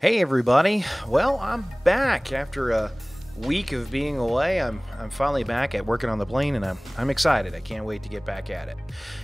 Hey everybody. Well, I'm back after a week of being away. I'm I'm finally back at working on the plane and I'm I'm excited. I can't wait to get back at it.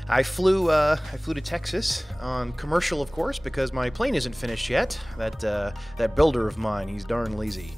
I flew uh, I flew to Texas on commercial of course because my plane isn't finished yet. That uh, that builder of mine, he's darn lazy.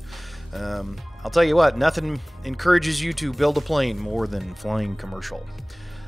Um, I'll tell you what, nothing encourages you to build a plane more than flying commercial.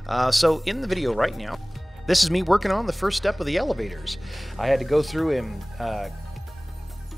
Uh, so in the video right now, this is me working on the first step of the elevators. I had to go through and uh,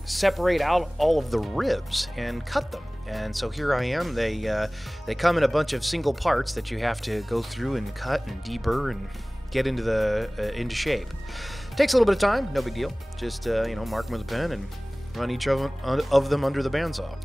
separate out all of the ribs and cut them. And so here I am. They uh, they come in a bunch of single parts that you have to go through and cut and deburr and get into the uh, into shape. Takes a little bit of time, no big deal. Just uh, you know, mark them with a pen and run each of them, of them under the bandsaw.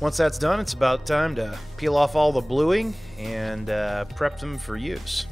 Once that's done, it's about time to peel off all the bluing and uh, prep them for use.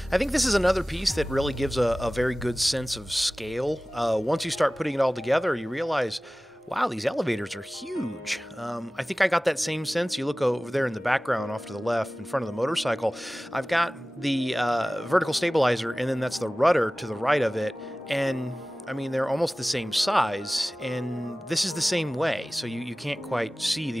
I think this is another piece that really gives a, a very good sense of scale. Uh, once you start putting it all together, you realize, wow, these elevators are huge. Um, I think I got that same sense. You look over there in the background off to the left in front of the motorcycle. I've got the uh, vertical stabilizer, and then that's the rudder to the right of it. And I mean, they're almost the same size, and this is the same way. So you, you can't quite see the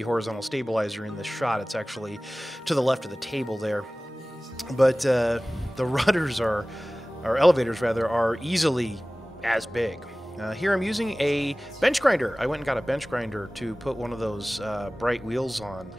horizontal stabilizer in this shot. It's actually to the left of the table there. But uh, the rudders are, or elevators rather, are easily as big. Uh, here I'm using a bench grinder. I went and got a bench grinder to put one of those uh, bright wheels on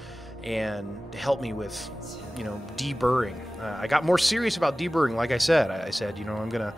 and to help me with, you know, deburring. Uh, I got more serious about deburring. Like I said, I, I said, you know, I'm going to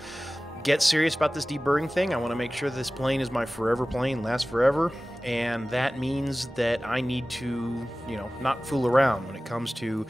get serious about this deburring thing. I want to make sure this plane is my forever plane, lasts forever. And that means that I need to, you know, not fool around when it comes to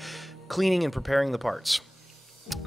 cleaning and preparing the parts.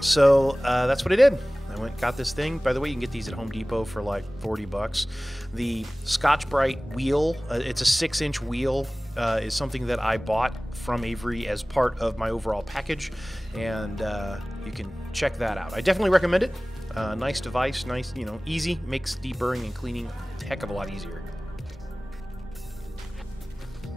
So uh, that's what I did. I went got this thing. By the way, you can get these at Home Depot for like 40 bucks. The Scotch-Brite wheel, uh, it's a six inch wheel, uh, is something that I bought from Avery as part of my overall package. And uh, you can check that out. I definitely recommend it. Uh, nice device, nice, you know, easy, makes deburring and cleaning a heck of a lot easier.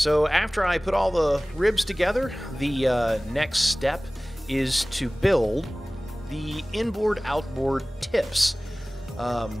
So after I put all the ribs together, the uh, next step is to build the inboard outboard tips, um,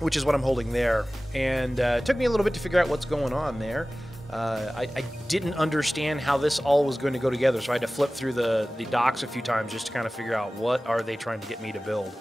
which is what I'm holding there. And uh, it took me a little bit to figure out what's going on there. Uh, I, I, didn't understand how this all was going to go together, so I had to flip through the, the docs a few times just to kind of figure out what are they trying to get me to build.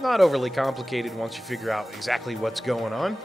Not overly complicated once you figure out exactly what's going on.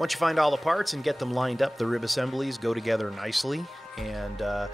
Once you find all the parts and get them lined up, the rib assemblies go together nicely. And uh,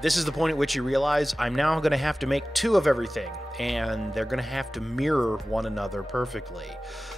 this is the point at which you realize I'm now going to have to make two of everything, and they're going to have to mirror one another perfectly.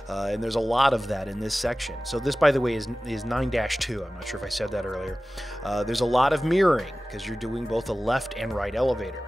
Uh, and there's a lot of that in this section. So this, by the way, is, is 9-2. I'm not sure if I said that earlier. Uh, there's a lot of mirroring because you're doing both a left and right elevator.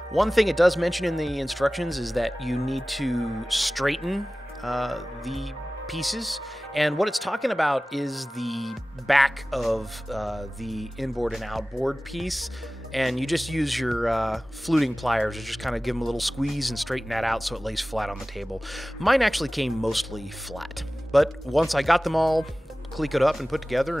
One thing it does mention in the instructions is that you need to straighten uh, the pieces. And what it's talking about is the back of uh, the inboard and outboard piece. And you just use your uh, fluting pliers to just kind of give them a little squeeze and straighten that out so it lays flat on the table. Mine actually came mostly flat. But once I got them all clecoed up and put together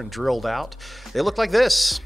and drilled out, they look like this.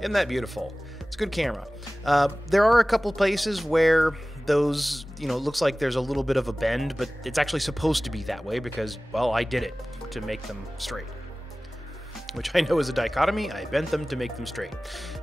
Isn't that beautiful? It's a good camera. Uh, there are a couple places where those, you know, it looks like there's a little bit of a bend, but it's actually supposed to be that way because, well, I did it to make them straight. Which I know is a dichotomy. I bent them to make them straight.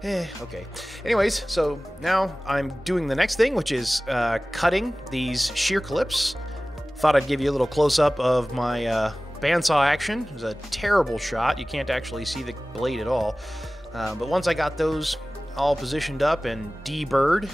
Eh, okay. Anyways, so now I'm doing the next thing, which is uh, cutting these shear clips. Thought I'd give you a little close up of my uh, bandsaw action. It was a terrible shot. You can't actually see the blade at all. Uh, but once I got those all positioned up and deburred,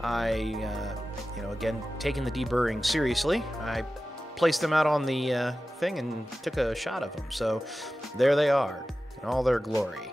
I, uh, you know, again, taking the deburring seriously, I placed them out on the uh, thing and took a shot of them. So there they are in all their glory.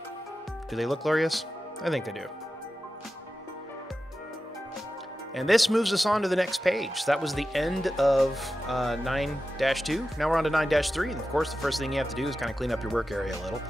Do they look glorious? I think they do. And this moves us on to the next page. That was the end of 9-2. Uh, now we're on to 9-3. And of course, the first thing you have to do is kind of clean up your work area a little.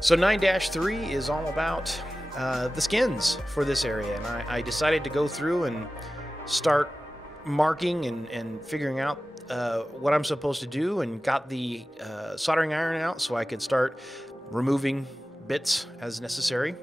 So 9-3 is all about uh, the skins for this area, and I, I, decided to go through and start marking and, and figuring out uh, what I'm supposed to do, and got the uh, soldering iron out so I could start removing bits as necessary.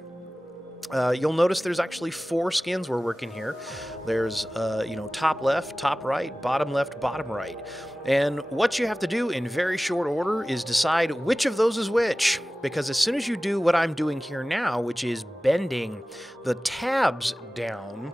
Uh, you'll notice there's actually four skins we're working here. There's, uh, you know, top left, top right, bottom left, bottom right. And what you have to do in very short order is decide which of those is which. Because as soon as you do what I'm doing here now, which is bending the tabs down,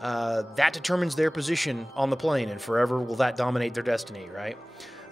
uh, that determines their position on the plane, and forever will that dominate their destiny, right?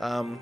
Um,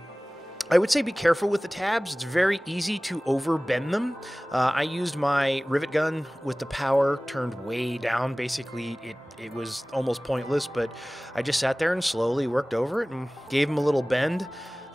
I would say be careful with the tabs. It's very easy to overbend them. Uh, I used my rivet gun with the power turned way down. Basically, it, it was almost pointless, but I just sat there and slowly worked over it and gave them a little bend.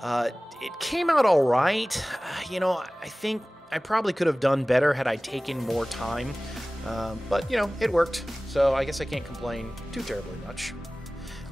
Uh, it came out all right. Uh, you know, I think I probably could have done better had I taken more time. Um, but, you know, it worked. So I guess I can't complain too terribly much.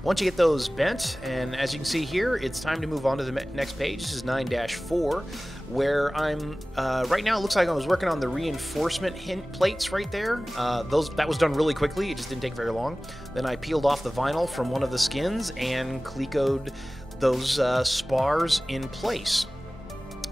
Once you get those bent, and as you can see here, it's time to move on to the next page. This is 9-4, where I'm, uh, right now it looks like I was working on the reinforcement hinge plates right there. Uh, those That was done really quickly, it just didn't take very long. Then I peeled off the vinyl from one of the skins and clecoed those uh, spars in place.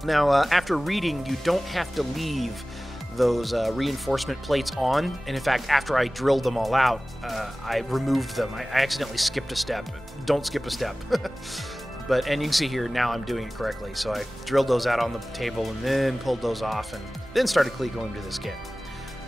Now, uh, after reading, you don't have to leave those uh, reinforcement plates on. And in fact, after I drilled them all out, uh, I removed them. I, I, accidentally skipped a step. Don't skip a step. but, and you can see here, now I'm doing it correctly. So I drilled those out on the table and then pulled those off and then started going to the skin.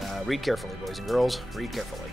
Uh, read carefully, boys and girls. Read carefully.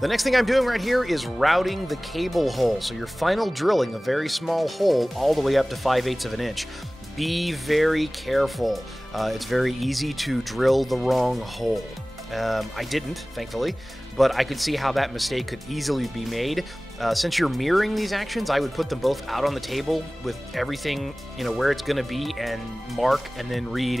The next thing I'm doing right here is routing the cable hole. So your final drilling a very small hole all the way up to 5 eighths of an inch. Be very careful. Uh, it's very easy to drill the wrong hole. Um, I didn't, thankfully, but I could see how that mistake could easily be made. Uh, since you're mirroring these actions, I would put them both out on the table with everything, you know, where it's going to be and mark and then read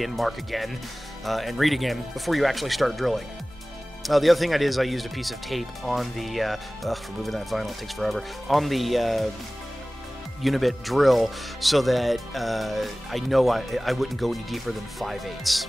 and mark again uh, and read again before you actually start drilling. Uh, the other thing I did is I used a piece of tape on the, uh, ugh, removing that vinyl takes forever, on the uh, unibit drill so that uh, I know I, I wouldn't go any deeper than 5 eighths.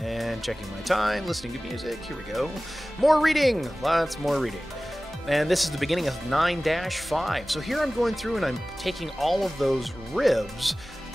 And checking my time, listening to music. Here we go. More reading. Lots more reading. And this is the beginning of 9-5. So here I'm going through and I'm taking all of those ribs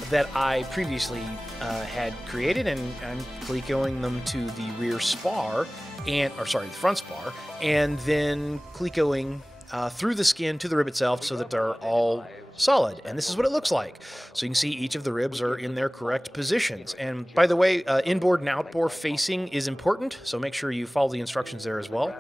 that I previously uh, had created and I'm clecoing them to the rear spar and or sorry the front spar and then clecoing uh, through the skin to the rib itself so that they're all solid. And this is what it looks like. So you can see each of the ribs are in their correct positions. And by the way, uh, inboard and outboard facing is important, so make sure you follow the instructions there as well.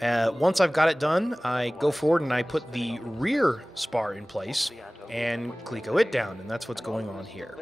Uh, once I've got it done, I go forward and I put the rear spar in place and cleco it down, and that's what's going on here.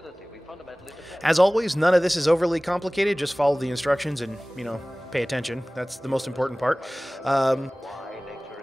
As always, none of this is overly complicated. Just follow the instructions and, you know, pay attention. That's the most important part. Um,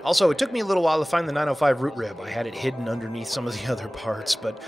also, it took me a little while to find the 905 root rib. I had it hidden underneath some of the other parts, but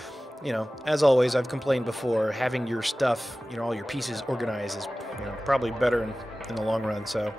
you know, as always, I've complained before, having your stuff, you know, all your pieces organized is, you know, probably better in, in the long run. So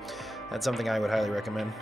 that's something I would highly recommend.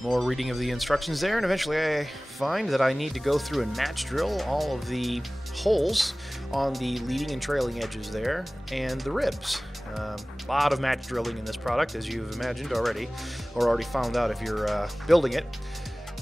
More reading of the instructions there, and eventually I find that I need to go through and match drill all of the holes on the leading and trailing edges there, and the ribs. A um, lot of match drilling in this product, as you've imagined already, or already found out if you're uh, building it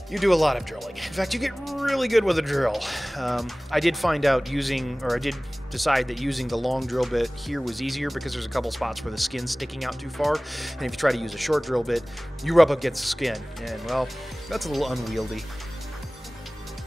you do a lot of drilling. In fact, you get really good with a drill. Um, I did find out using, or I did decide that using the long drill bit here was easier because there's a couple spots where the skin's sticking out too far. And if you try to use a short drill bit, you rub up against the skin. And, well, that's a little unwieldy.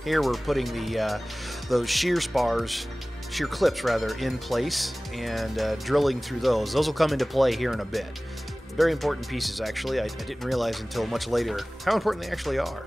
Here we're putting the uh, those shear spars, shear clips rather, in place and uh, drilling through those. Those will come into play here in a bit. Very important pieces, actually. I, I didn't realize until much later how important they actually are.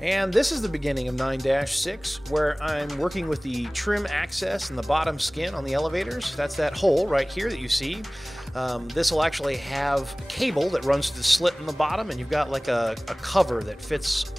And this is the beginning of 9-6 where I'm working with the trim access and the bottom skin on the elevators. That's that hole right here that you see. Um, this will actually have a cable that runs to the slit in the bottom and you've got like a, a cover that fits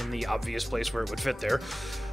in the obvious place where it would fit there.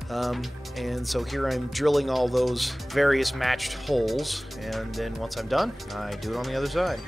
Um, and so here I'm drilling all those various matched holes and then once I'm done I do it on the other side.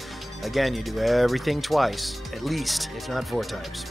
Again you do everything twice, at least, if not four times.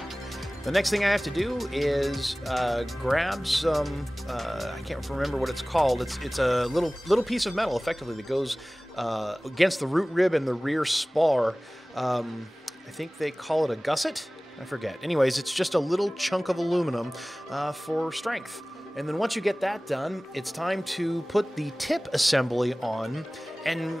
The next thing I have to do is uh, grab some, uh, I can't remember what it's called. It's, it's a little, little piece of metal, effectively, that goes uh, against the root rib and the rear spar. Um, I think they call it a gusset. I forget. Anyways, it's just a little chunk of aluminum uh, for strength. And then once you get that done, it's time to put the tip assembly on. And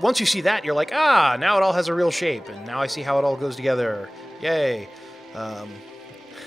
once you see that, you're like, ah, now it all has a real shape. And now I see how it all goes together. Yay. Um,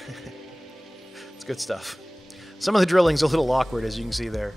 it's good stuff. Some of the drilling's a little awkward, as you can see there.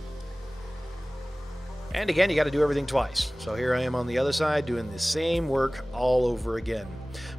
And again, you got to do everything twice. So here I am on the other side doing the same work all over again.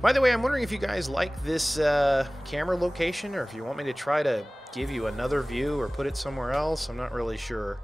By the way, I'm wondering if you guys like this uh, camera location or if you want me to try to give you another view or put it somewhere else. I'm not really sure.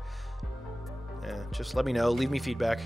Eh, just let me know. Leave me feedback.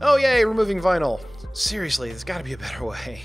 Oh, yay, removing vinyl. Seriously, there's got to be a better way.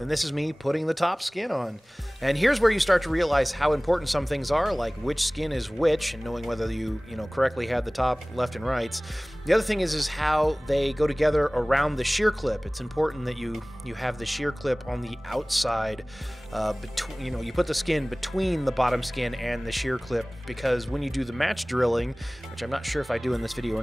And this is me putting the top skin on. And here's where you start to realize how important some things are, like which skin is which, and knowing whether you, you know, correctly had the top left and rights. The other thing is is how they go together around the shear clip. It's important that you you have the shear clip on the outside, uh, between you know you put the skin between the bottom skin and the shear clip because when you do the match drilling, which I'm not sure if I do in this video or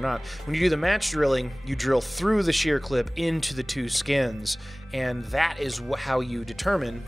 not, when you do the match drilling, you drill through the shear clip into the two skins, and that is how you determine.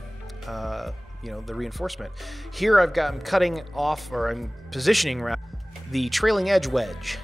Uh, you know the reinforcement. Here I've got I'm cutting off or I'm positioning around the trailing edge wedge.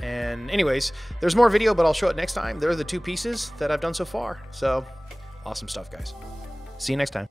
And anyways, there's more video, but I'll show it next time. There are the two pieces that I've done so far. So awesome stuff, guys. See you next time.